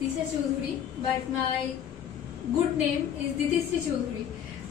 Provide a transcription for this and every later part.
Disha Chaudhuri, but my good name is Ditisri Chaudhuri.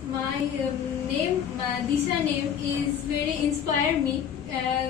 My um, name, my Disha name is very inspired me uh,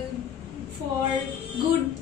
for good,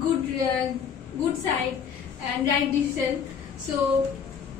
good, uh, good side and right decision. So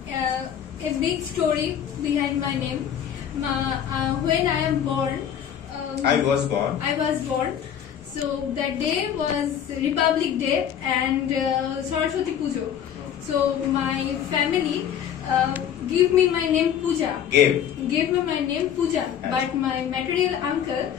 uh, a big story behind my name. My, uh, when I am born, um, I was born. I was born. So that day was Republic Day and uh, Saraswati Pujo. So my family uh, give me my name Puja. Gave. Gave me my name Puja, Yes. but my maternal uncle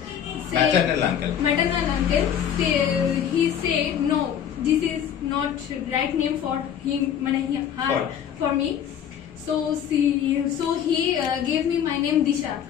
say, Maternal uncle. maternal uncle say, he said no, this is not right name for him, mane her, for me. So see, so he uh, gave me my name Disha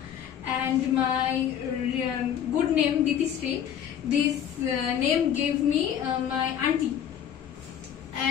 and my uh, good name Ditisri. This uh, name gave me uh, my auntie.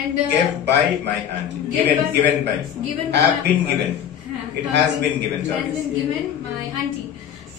And uh, Gave by my aunt. Gave Given. by- Given by. given Have by- been given. Ha- It have has been given, sorry. Has been given my auntie,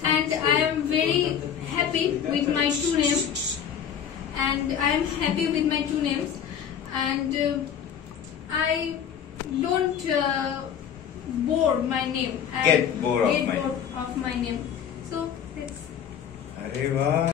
and I am very happy with my two names, and I am happy with my two names, and uh, I don't uh, bore my name. I Get bored of get my- bored of my name. So that's. अरे वाह